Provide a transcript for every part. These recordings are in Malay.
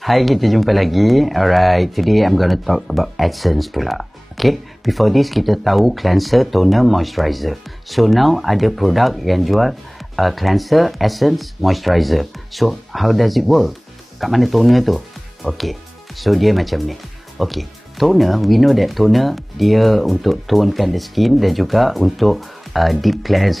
Hai, kita jumpa lagi. Alright, today I'm going to talk about essence pula. Okay, before this kita tahu cleanser, toner, moisturizer. So now ada produk yang jual uh, cleanser, essence, moisturizer. So how does it work? Kat mana toner tu? Okay, so dia macam ni. Okay, toner, we know that toner dia untuk tonekan the skin dan juga untuk uh, deep cleanse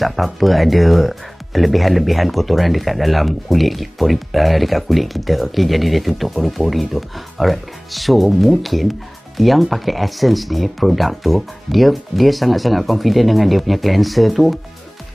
apa-apa ada lebihan-lebihan kotoran dekat dalam kulit pori, uh, dekat kulit kita. Okey jadi dia tutup pori-pori tu. Alright. So mungkin yang pakai essence ni produk tu dia dia sangat-sangat confident dengan dia punya cleanser tu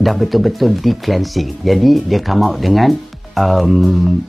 dah betul-betul deep cleansing jadi dia come out dengan um,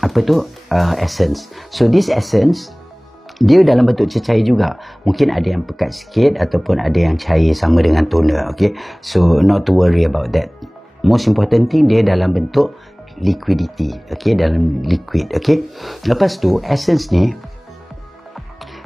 apa tu? Uh, essence. So this essence dia dalam bentuk cecair juga. Mungkin ada yang pekat sikit ataupun ada yang cair sama dengan toner okay so not to worry about that most important thing dia dalam bentuk liquidity okay? Dalam liquid okay? Lepas tu essence ni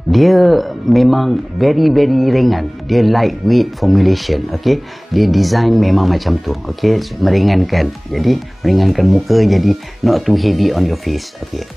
dia memang very very ringan. Dia lightweight formulation okay? Dia design memang macam tu okay? Meringankan. Jadi meringankan muka jadi not too heavy on your face okay?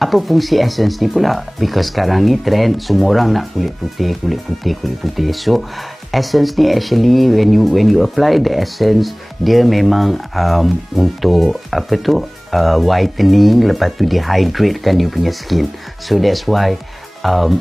Apa fungsi essence ni pula? Because sekarang ni trend semua orang nak kulit putih kulit putih kulit putih. So essence ni actually when you when you apply the essence dia memang um, untuk apa tu uh, whitening lepas tu dehydrate kan dia punya skin. So that's why um,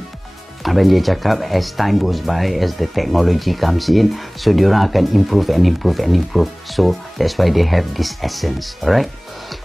Abang dia cakap as time goes by as the technology comes in so dia orang akan improve and improve and improve. So that's why they have this essence alright?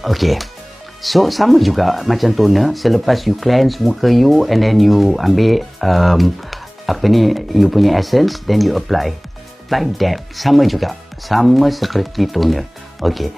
Okay. So sama juga macam toner selepas you cleanse muka you and then you ambil um, apa ni you punya essence then you apply apply dab sama juga sama seperti toner okay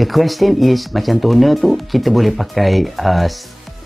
the question is macam toner tu kita boleh pakai uh,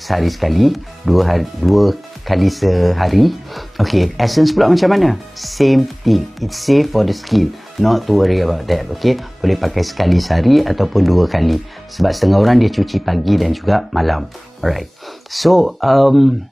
sehari sekali dua hari, dua kali sehari. Okay, essence pula macam mana? Same thing. It's safe for the skin. Not to worry about that. Okay, boleh pakai sekali sehari ataupun dua kali. Sebab setengah orang dia cuci pagi dan juga malam. Alright. So, um,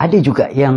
ada juga yang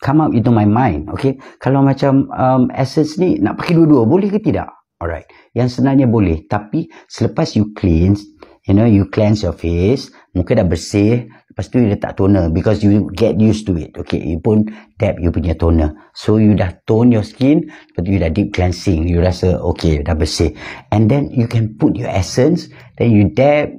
come up into my mind. Okay, kalau macam um, essence ni nak pakai dua-dua, boleh ke tidak? Alright. Yang sebenarnya boleh. Tapi selepas you cleanse, you know, you cleanse your face, muka dah bersih, Lepas tu you letak toner because you get used to it. Okay, you pun dab you punya toner. So you dah tone your skin, lepas tu you dah deep cleansing. You rasa okay, dah bersih. And then you can put your essence, then you dab,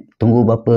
tunggu berapa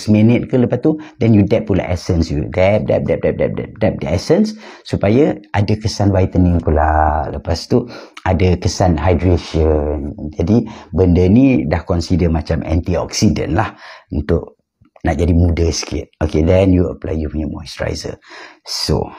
seminit ke lepas tu, then you dab pula essence you. Dab, dab, dab, dab, dab, dab, dab the essence supaya ada kesan whitening pula. Lepas tu ada kesan hydration. Jadi benda ni dah consider macam antioxidant lah untuk nak jadi muda sikit. Okay, then you apply you punya moisturizer. So,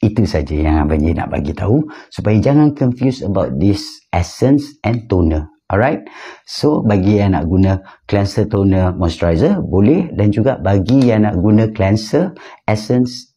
itu saja yang Abang Jay nak bagi tahu supaya jangan confuse about this essence and toner. Alright? So, bagi yang nak guna cleanser, toner, moisturizer, boleh. Dan juga bagi yang nak guna cleanser, essence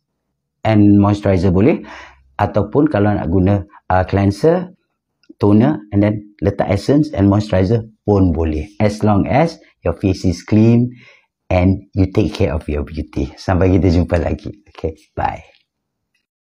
and moisturizer, boleh. Ataupun kalau nak guna uh, cleanser, toner and then letak essence and moisturizer pun boleh. As long as your face is clean, and you take care of your beauty. Sampai kita jumpa lagi. Okay, bye.